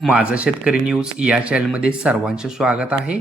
माझा शेतकरी न्यूज या चॅनलमध्ये सर्वांचे स्वागत आहे.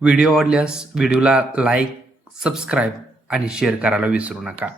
व्हिडिओ आवडल्यास व्हिडिओला लाईक सबस्क्राईब आणि शेअर करायला विसरू नका.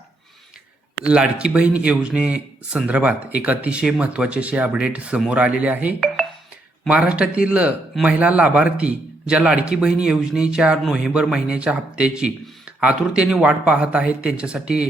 लाडकी बहीण योजनेसंदर्भात एक अतिशय महत्त्वाचे असे अपडेट समोर आलेले आहे. महाराष्ट्रातील महिला लाभार्थी ज्या लाडकी बहीण योजनेच्या नोव्हेंबर महिन्याच्या हप्त्याची आतुरतेने वाट पाहत आहेत त्यांच्यासाठी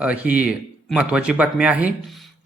ही महत्त्वाची बातमी आहे.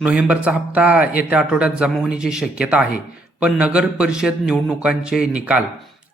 नोव्हेंबरचा हप्ता येत्या आठवड्यात जमा होण्याची शक्यता आहे. पण नगर परिषद निवडणुकांचे निकाल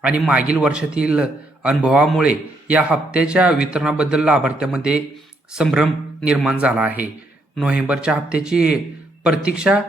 आणि मागील वर्षातील अनुभवामुळे या हप्त्याच्या वितरणाबद्दल लाभार्थ्यामध्ये संभ्रम निर्माण झाला आहे. नोव्हेंबरच्या हप्त्याची प्रतीक्षा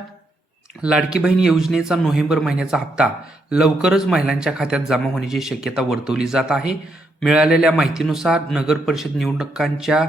लाडकी बहीण योजनेचा नोव्हेंबर महिन्याचा हप्ता लवकरच महिलांच्या खात्यात जमा होण्याची शक्यता वर्तवली जात आहे. मिळालेल्या माहितीनुसार नगर परिषद निवडणुकांच्या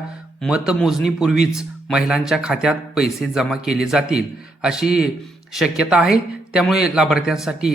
मतमोजणीपूर्वीच महिलांच्या खात्यात पैसे जमा केले जातील अशी शक्यता आहे. त्यामुळे लाभार्थ्यांसाठी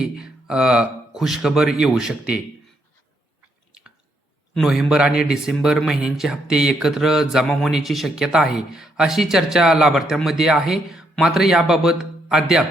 खुशखबर येऊ शकते. नोव्हेंबर आणि डिसेंबर महिन्यांचे हप्ते एकत्र जमा होण्याची शक्यता आहे अशी चर्चा लाभार्थ्यांमध्ये आहे. मात्र याबाबत अद्याप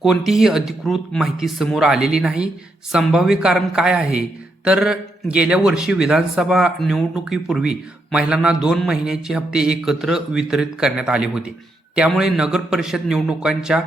कोणतीही अधिकृत माहिती समोर आलेली नाही. संभाव्य कारण काय आहे? तर गेल्या वर्षी विधानसभा निवडणुकीपूर्वी महिलांना दोन महिन्याचे हप्ते एकत्र वितरित करण्यात आले होते. त्यामुळे नगर परिषद निवडणुकांच्या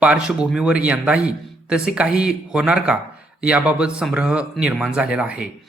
पार्श्वभूमीवर यंदाही तसे काही होणार का? याबाबत संग्रह निर्माण झालेला आहे.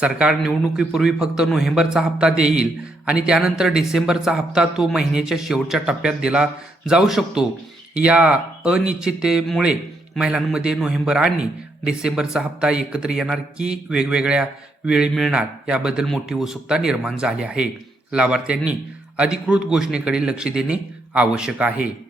सरकार निवडणुकीपूर्वी फक्त नोव्हेंबरचा हप्ता देईल आणि त्यानंतर डिसेंबरचा हप्ता तो महिन्याच्या शेवटच्या टप्प्यात दिला जाऊ शकतो. या अनिश्चिततेमुळे महिलांमध्ये नोव्हेंबर आणि डिसेंबरचा हप्ता एकत्र येणार की वेगवेगळ्या वेळी मिळणार याबद्दल मोठी उत्सुकता निर्माण झाली आहे. लाभार्थ्यांनी अधिकृत घोषणेकडे लक्ष देणे आवश्यक आहे.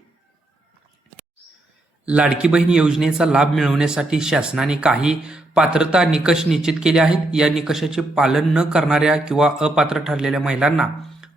लाडकी बहीण योजनेचा लाभ मिळवण्यासाठी शासनाने काही पात्रता निकष निश्चित केले आहेत. या निकषाचे पालन न करणाऱ्या किंवा अपात्र ठरलेल्या महिलांना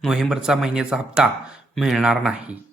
नोव्हेंबरचा महिन्याचा हप्ता मिळणार नाही.